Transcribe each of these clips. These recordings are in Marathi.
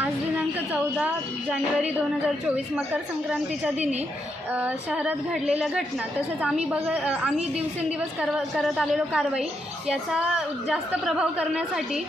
आज दिनांक चौदा जानेवारी दोन हजार चोवीस मकर संक्रांतीच्या दिनी शहरात घडलेल्या घटना तसेच आम्ही बघ आम्ही दिवसेंदिवस करव करत आलेलो कारवाई याचा जास्त प्रभाव करण्यासाठी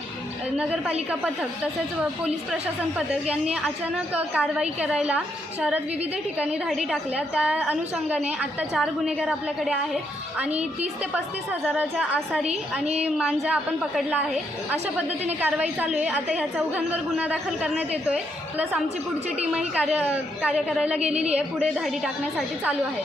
नगरपालिका पथक तसेच व पोलीस प्रशासन पथक यांनी अचानक कारवाई करायला शहरात विविध ठिकाणी धाडी टाकल्या. त्या अनुषंगाने आत्ता चार गुन्हेगार आपल्याकडे आहेत आणि तीस ते पस्तीस हजाराच्या आसारी आणि मांजा आपण पकडला आहे. अशा पद्धतीने कारवाई चालू आहे. आता ह्या चौघांवर गुन्हा दाखल करण्यात येतो आहे प्लस आमची पुढची टीमही कार्य कार्य करायला गेलेली आहे. पुढे धाडी टाकण्यासाठी चालू आहे.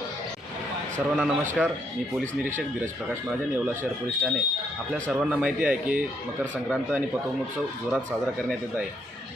सर्वांना नमस्कार. मी पोलीस निरीक्षक धीरज प्रकाश महाजन येवला शहर पोलीस ठाणे. आपल्या सर्वांना माहिती आहे की मकर संक्रांत आणि पतंगोत्सव जोरात साजरा करण्यात येत आहे.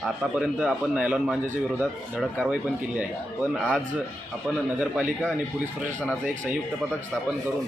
आतापर्यंत आपण नायलॉन मांजाच्या विरोधात धडक कारवाई पण केली आहे. पण आज आपण नगरपालिका आणि पोलीस प्रशासनाचं एक संयुक्त पथक स्थापन करून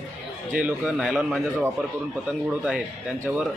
जे लोक नायलॉन मांजाचा वापर करून पतंग उडवत आहेत त्यांच्यावर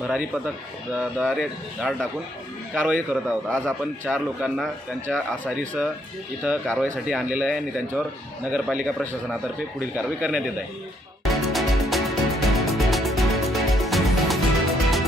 भरारी पथकद्वारे धाड टाकून कारवाई करत आहोत. आज आपण चार लोकांना त्यांच्या आसारीसह इथं कारवाईसाठी आणलेलं आहे आणि त्यांच्यावर नगरपालिका प्रशासनातर्फे पुढील कारवाई करण्यात येत आहे.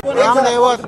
रामदैवत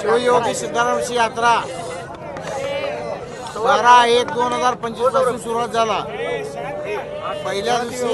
शिवयोगी सिद्धारामची यात्रा. बारा एक दोन हजार पंचवीसपासून सुरुवात झाला. पहिल्या दिवशी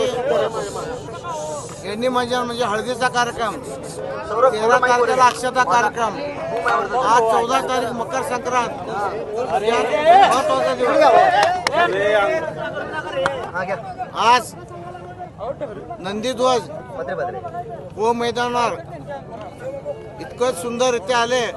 यांनी म्हणजे म्हणजे हळदीचा कार्यक्रम तेरा तारखेला अक्षता कार्यक्रम आज चौदा तारीख मकर संक्रांत. महत्त्वाचा दिवस. आज नंदीध्वज व मैदानावर. इतकं सुंदर इथे आले.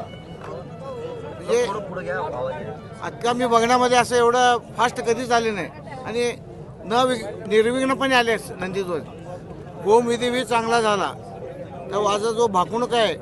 म्हणजे आता मी बघण्यामध्ये असं एवढं फास्ट कधीच आले नाही. आणि न विघ- निर्विघ्नपणे आले नंदीध्वज. गोमविधी बी चांगला झाला. तर माझा जो भाकुणक आहे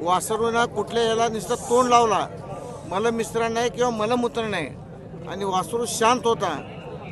वासरूनं कुठल्या याला नुसतं तोंड लावला. मलमिश्रण नाही किंवा मलमूत्र नाही. आणि वासरू शांत होता.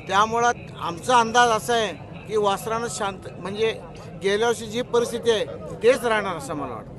त्यामुळं आमचा अंदाज असा आहे की वासरानं शांत म्हणजे गेल्या वर्षी जी परिस्थिती आहे तेच राहणार असं मला वाटतं.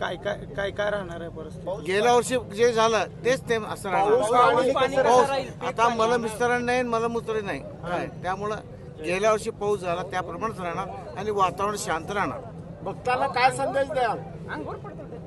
काय काय काय काय राहणार आहे परिस्थिती? गेल्या वर्षी जे झालं तेच ते असं राहणार. पाऊस आता मलमिश्रण नाही मलमूत्र नाही. काय? त्यामुळं गेल्या वर्षी पाऊस झाला त्याप्रमाणेच राहणार आणि वातावरण शांत राहणार. भक्ताला काय संदेश द्याल?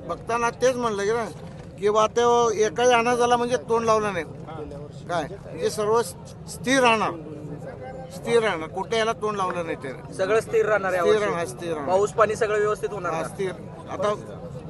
बघताना तेच म्हणलं की ना की बा ते एकाही झाला म्हणजे तोंड लावलं नाही. काय? म्हणजे सर्व स्थिर राहणार. स्थिर राहणार. कुठे याला तोंड लावलं नाही ते. सगळं स्थिर राहणार आहे स्थिर यावर्षी. राहणार स्थिर राहणार. पाऊस पाणी सगळं व्यवस्थित होणार हा? स्थिर. आता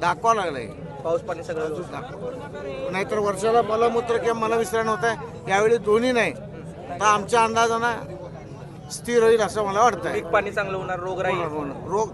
दाखवा लागलंय. पाऊस पाणी सगळं व्यवस्थित. दाखवा. नाहीतर वर्षाला मलमूत्र किंवा मलविसरण होत आहे यावेळी दोन्ही नाही. तर आमच्या अंदाजानं स्थिर होईल असं मला वाटतंय. पीक पाणी चांगलं होणार रोगराई रोग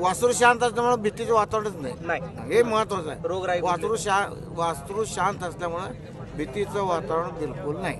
वासरू शांत असल्यामुळे भीतीचं वातावरणच नाही. नाही. हे महत्वाचं आहे. रोगराई वासरू शा वासरू शांत असल्यामुळे भीतीचं वातावरण बिलकुल नाही.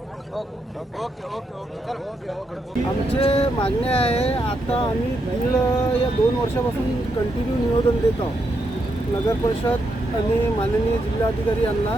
आमचे मागणे आहे आता आम्ही दीड या दोन वर्षापासून कंटिन्यू निवेदन देत. आहोत नगर परिषद आणि माननीय जिल्हाधिकारी यांना.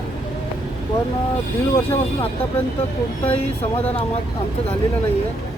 पण दीड वर्षापासून आत्तापर्यंत कोणताही समाधान आम्हा आमचं झालेलं नाही आहे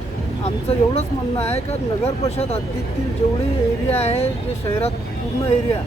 आमचं एवढंच म्हणणं आहे का नगर परिषद हद्दीतील जेवढी एरिया आहे जे शहरात पूर्ण एरिया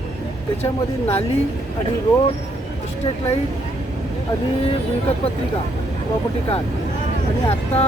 त्याच्यामध्ये नाली आणि रोड इस्टेट लाइट आणि मिळकत पत्रिका प्रॉपर्टी कार्ड आणि आत्ता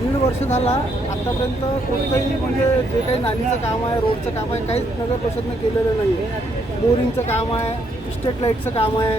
दीड वर्ष झाला आत्तापर्यंत कोणतंही म्हणजे जे काही नालीचं काम आहे रोडचं काम आहे काहीच नगर परिषदनं केलेलं नाही आहे बोरिंगचं काम आहे स्टेट लाईटचं काम आहे.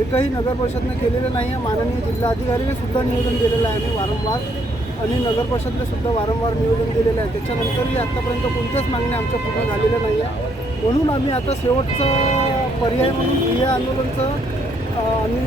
एकही नगर परिषदनं केलेलं नाही आहे माननीय जिल्हाधिकारीने सुद्धा निवेदन दिलेलं आहे. मी वारंवार आणि नगर परिषदने सुद्धा वारंवार निवेदन दिलेलं आहे. त्याच्यानंतरही आत्तापर्यंत कोणत्याच मागण्या आमच्या पूर्ण झालेल्या नाही आहे म्हणून आम्ही आता शेवटचं पर्याय म्हणून ठिय्या आंदोलनचं आम्ही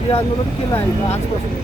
ठिय्या आंदोलन केलं आहे आजपासून?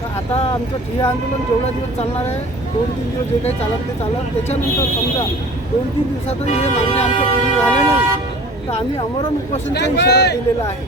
तर आता आमचं ठिय्या आंदोलन जेवढा दिवस चालणार आहे दोन तीन दिवस जे काही चालत ते चालत त्याच्यानंतर समजा दोन तीन दिवसातही हे मागण्या आमच्या पूर्ण झाल्या नाही तर आम्ही अमरण उपोषणचा इशारा दिलेला आहे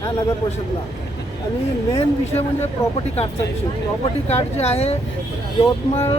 ह्या नगर परिषदला. आणि मेन विषय म्हणजे प्रॉपर्टी कार्डचा विषय. प्रॉपर्टी कार्ड जे आहे यवतमाळ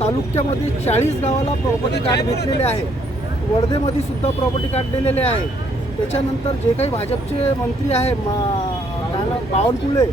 तालुक्यामध्ये चाळीस गावाला प्रॉपर्टी कार्ड भेटलेले आहे. वर्धेमध्ये सुद्धा प्रॉपर्टी कार्ड दिलेले आहे. त्याच्यानंतर जे काही भाजपचे मंत्री आहे मा बावनकुळे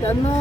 त्यांना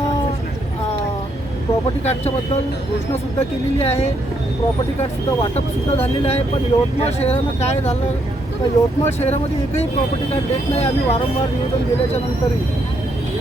प्रॉपर्टी कार्डच्याबद्दल घोषणासुद्धा केलेली आहे. प्रॉपर्टी कार्डसुद्धा वाटपसुद्धा झालेलं आहे पण यवतमाळ शहरानं काय झालं? तर यवतमाळ शहरामध्ये एकही प्रॉपर्टी कार्ड देत नाही आम्ही वारंवार निवेदन दिल्याच्या नंतरही.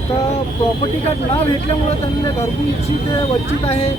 तर प्रॉपर्टी कार्ड न भेटल्यामुळे त्यांना घरकुलची ते वंचित आहे.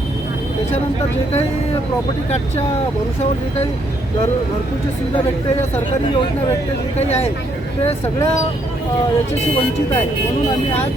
त्याच्यानंतर जे काही प्रॉपर्टी कार्डच्या भरोशावर जे काही घर घरकुलची सुविधा भेटते या सरकारी योजना भेटते जे काही आहे ते सगळ्या याच्याशी वंचित आहे म्हणून आम्ही आज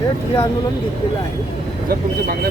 हे ठिय्या आंदोलन घेतलेलं आहे. जर तुमच्या मागण्या